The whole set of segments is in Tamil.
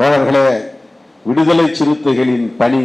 தோழர்களே விடுதலை சிறுத்தைகளின் பணி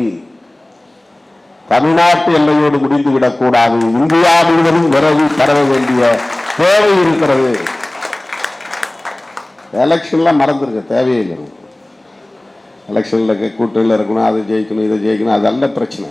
தமிழ்நாட்டு எல்லையோடு முடிந்துவிடக்கூடாது இந்தியா முழுவதும் விரைவு பரவ வேண்டிய தேவை இருக்கிறது. எலெக்ஷன்லாம் மறந்துருக்க தேவையே இல்லை எலெக்ஷனில் கூட்டணியில் இருக்கணும் அதை ஜெயிக்கணும் இதை ஜெயிக்கணும் அது அல்ல பிரச்சனை.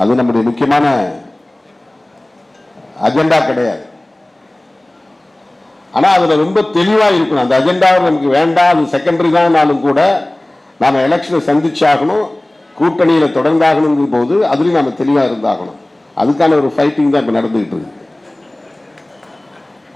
அது நம்முடைய முக்கியமான அஜெண்டா கிடையாது. ஆனால் அதில் ரொம்ப தெளிவாக இருக்கணும். அந்த அஜெண்டா நமக்கு வேண்டாம். அது செகண்டரி தான்னாலும் கூட நாம் எலெக்ஷனை சந்திச்சாகணும். கூட்டணியில் தொடர்ந்தாகணுங்கிற போது அதுலேயும் நம்ம தெளிவாக இருந்தாகணும். அதுக்கான ஒரு ஃபைட்டிங் தான் இப்போ நடந்துகிட்டு இருக்கு.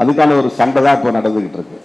அதுக்கான ஒரு சண்டை தான் இப்போ நடந்துகிட்டு இருக்கு.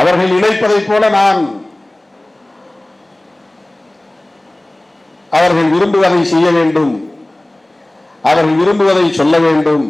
அவர்கள் இணைப்பதை போல நான் அவர்கள் விரும்புவதை செய்ய வேண்டும். அவர்கள் விரும்புவதை சொல்ல வேண்டும்.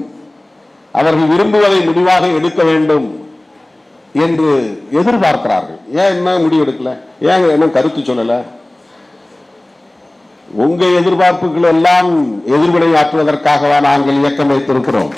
அவர்கள் விரும்புவதை முடிவாக எடுக்க வேண்டும் என்று எதிர்பார்க்கிறார்கள். ஏன் என்ன முடிவு எடுக்கல? ஏன் என்ன கருத்து சொல்லல? உங்க எதிர்பார்ப்புகள் எல்லாம் எதிர்வினை ஆற்றுவதற்காகவா நாங்கள் இயக்கம் வைத்திருக்கிறோம்.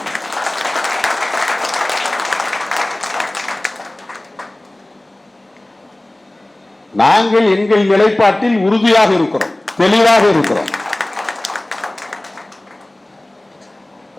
நாங்கள் எங்கள் நிலைப்பாட்டில் உறுதியாக இருக்கிறோம். தெளிவாக இருக்கிறோம்.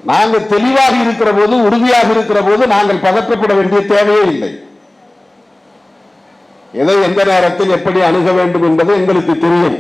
நாங்கள் தெளிவாக இருக்கிற போது உறுதியாக இருக்கிற போது நாங்கள் பதற்றப்பட வேண்டிய தேவையே இல்லை. எதை எந்த நேரத்தில் எப்படி அணுக வேண்டும் என்பது எங்களுக்கு தெரியும்.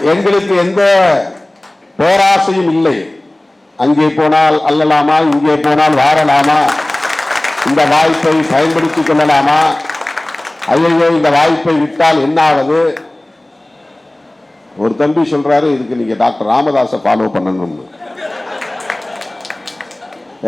எங்களுக்கு எந்த பேராசையும் இல்லை. அங்கே போனால் அல்லலாமா இங்கே போனால் வாரலாமா? இந்த வாய்ப்பை பயன்படுத்திக் கொள்ளலாமா? ஐயோ இந்த வாய்ப்பை விட்டால் என்ன ஆவது ஒரு தம்பி சொல்றாரு இதுக்கு நீங்க டாக்டர் ராமதாஸை ஃபாலோ பண்ணணும்னு.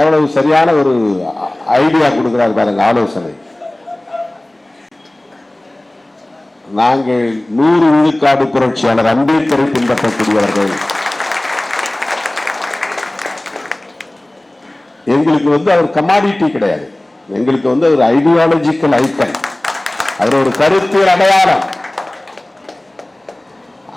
எவ்வளவு சரியான ஒரு ஐடியா கொடுக்குறாரு பாருங்க ஆலோசனை. நாங்கள் நூறு விழுக்காடு புரட்சியாளர் அம்பேத்கரை பின்பற்றக்கூடியவர்கள். எங்களுக்கு வந்து அவர் கமாடிட்டி கிடையாது. எங்களுக்கு வந்து ஒரு ஐடியாலஜிக்கல் ஐக்கன் அவர் ஒரு கருத்தியல் அடையாளம்.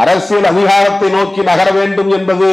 அரசியல் அதிகாரத்தை நோக்கி நகர வேண்டும் என்பது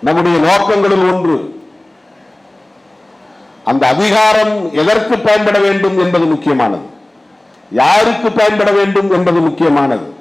நம்முடைய நோக்கங்களில் ஒன்று. அந்த அதிகாரம் எதற்கு பயன்பட வேண்டும் என்பது முக்கியமானது. யாருக்கு பயன்பட வேண்டும் என்பது முக்கியமானது.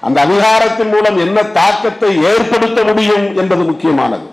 அந்த அதிகாரத்தின் மூலம் என்ன தாக்கத்தை ஏற்படுத்த முடியும் என்பது முக்கியமானது.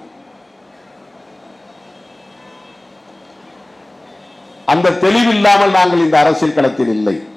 அந்த தெளிவில்லாமல் நாங்கள் இந்த அரசியல் களத்தில் இல்லை.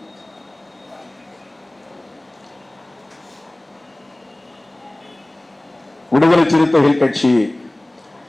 விடுதலை சிறுத்தைகள் கட்சி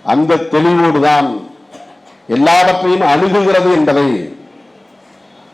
அந்த தெளிவோடுதான் எல்லாவற்றையும் அணுகுகிறது என்பதை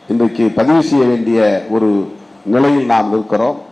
இன்றைக்கு பதிவு செய்ய வேண்டிய ஒரு நிலையில் நாம் இருக்கிறோம்.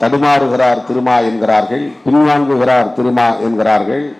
தடுமாறுகிறார் திருமா என்கிறார்கள் பின்வாங்குகிறார் திருமா என்கிறார்கள்.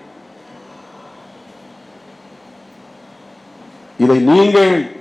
இதை நீங்கள்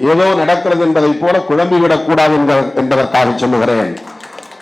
ஏதோ நடக்கிறது என்பதைப் போல குழம்பிவிடக் கூடாது என்பதற்காக சொல்லுகிறேன்.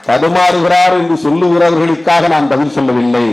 தடுமாறுகிறார் என்று சொல்லுகிறவர்களுக்காக நான் பதில் சொல்லவில்லை.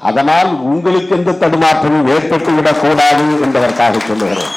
அதனால் உங்களுக்கு எந்த தடுமாற்றமும் ஏற்பட்டு விடக்கூடாது என்பதற்காக சொல்லுகிறேன்.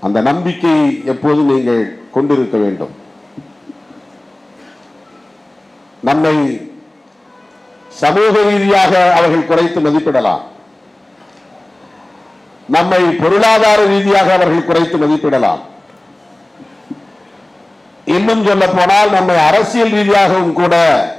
அந்த நம்பிக்கை எப்போதும் நீங்கள் கொண்டிருக்க வேண்டும். நம்மை சமூக ரீதியாக அவர்கள் குறைத்து மதிப்பிடலாம். நம்மை பொருளாதார ரீதியாக அவர்கள் குறைத்து மதிப்பிடலாம். இன்னும் சொல்ல போனால் நம்மை அரசியல் ரீதியாகவும் கூட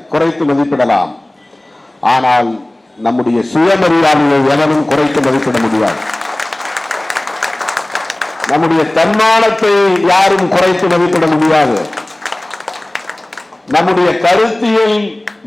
குறைத்து மதிப்பிடலாம். ஆனால் நம்முடைய சுயமரியாதையை எவனும் குறைத்து மதிப்பிட முடியாது. நம்முடைய தன்மானத்தை யாரும் குறைத்து மதிப்பிட முடியாது. நம்முடைய கருத்தியல்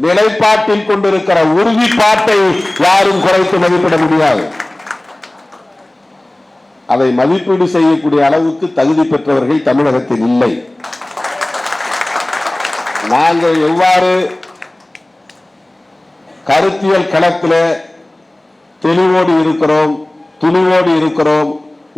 நிலைப்பாட்டில் கொண்டிருக்கிற உறுதிப்பாட்டை யாரும் குறைத்து மதிப்பிட முடியாது. அதை மதிப்பீடு செய்யக்கூடிய அளவுக்கு தகுதி பெற்றவர்கள் தமிழகத்தில் இல்லை. நாங்கள் எவ்வாறு கருத்தியல் களத்தில் தெளிவோடு இருக்கிறோம் துணிவோடு இருக்கிறோம்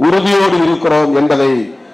உறுதியோடு இருக்கிறோம் என்பதை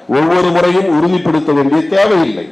ஒவ்வொரு முறையும் உறுதிப்படுத்த வேண்டிய தேவையில்லை.